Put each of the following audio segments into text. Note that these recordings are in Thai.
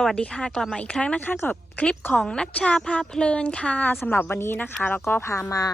สวัสดีค่ะกลับมาอีกครั้งนะคะกับคลิปของนัชชาพาเพลินค่ะสำหรับวันนี้นะคะ แล้วก็พามา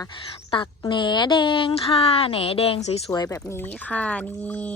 ตักแหนแดงค่ะแหนแดงสวยๆแบบนี้ค่ะนี่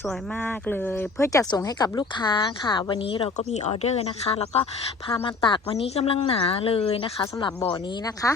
สวยมากเลย เพื่อจัดส่งให้กับลูกค้าค่ะ วันนี้เราก็มีออเดอร์นะคะ แล้วก็พามาตักวันนี้กำลังหนาเลยนะคะสำหรับบ่อนี้นะคะ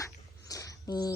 นี่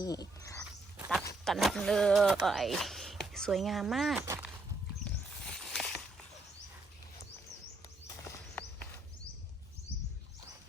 ตักกันเลยสวยงามมาก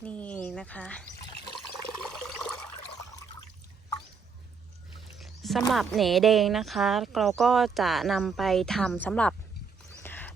นี่นะคะสำหรับแหนแดงนะคะ เราก็จะนำไปทำสำหรับ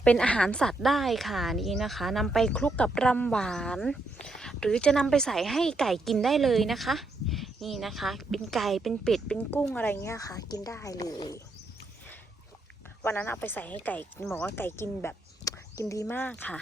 เป็นอาหารสัตว์ได้ค่ะนี่นะคะนำไปคลุกกับรำหวาน หรือจะนำไปใส่ให้ไก่กินได้เลยนะคะ นี่นะคะ เป็นไก่เป็นเป็ดเป็นกุ้งอะไรเงี้ยค่ะ กินได้เลย วันนั้นเอาไปใส่ให้ไก่บอว่าไก่กินแบบกินดีมากค่ะ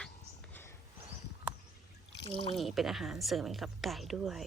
นี่เป็นอาหารเสริมให้กับไก่ด้วย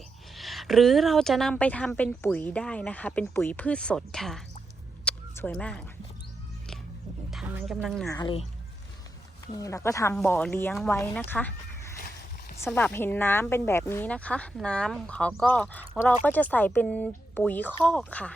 หรือเราจะนำไปทำเป็นปุ๋ยได้นะคะ เป็นปุ๋ยพืชสดค่ะ สวยมาก ทางนั้นกำลังหนาเลยนี่เราก็ทำบ่อเลี้ยงไว้นะคะสำหรับเห็นน้ำเป็นแบบนี้นะคะ น้ำเขาก็เราก็จะใส่เป็นปุ๋ยคอกค่ะ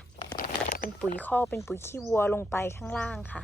เป็นปุ๋ยคอกเป็นปุ๋ยขี้วัวลงไปข้างล่างค่ะ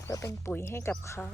เพื่อเป็นปุ๋ยให้กับเขา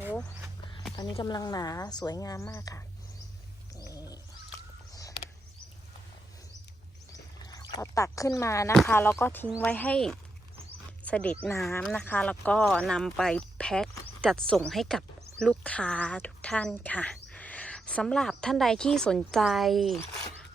ตอนนี้กำลังหนาสวยงามมากค่ะเราตักขึ้นมานะคะแล้วก็ทิ้งไว้ให้เสด็จน้ำนะคะ แล้วก็นำไปแพ็คจัดส่งให้กับลูกค้าทุกท่านค่ะสำหรับท่านใดที่สนใจ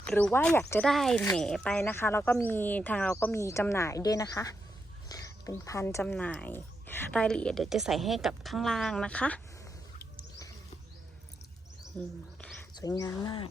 หรือว่าอยากจะได้แหนไปนะคะ แล้วก็มีทางเราก็มีจำหน่ายด้วยนะคะ เป็นพันจำหน่าย รายละเอียดเดี๋ยวจะใส่ให้กับข้างล่างนะคะ สวยงามมาก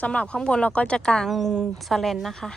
สำหรับข้างบนเราก็จะกางมุงสแลนนะคะ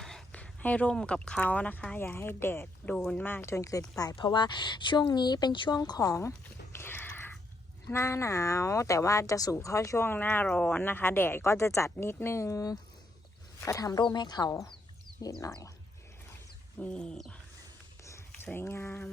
ให้ร่มกับเขานะคะ อย่าให้แดดโดนมากจนเกินไป เพราะว่าช่วงนี้เป็นช่วงของหน้าหนาวแต่ว่าจะสู่เข้าช่วงหน้าร้อนนะคะ แดดก็จะจัดนิดนึง ก็ทำร่มให้เขานิดหน่อย นี่ สวยงาม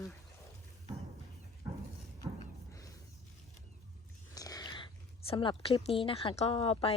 สำหรับคลิปนี้นะคะก็ไป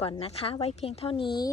ก่อนนะคะ ไว้เพียงเท่านี้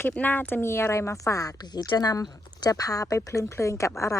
คลิปหน้าจะมีอะไรมาฝากหรือจะนำจะพาไปเพลินๆกับอะไร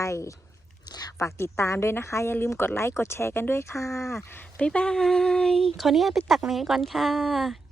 ฝากติดตามด้วยนะคะ อย่าลืมกดไลค์กดแชร์กันด้วยค่ะ บ๊ายบาย ขออนุญาตไปตักเนก่อนค่ะ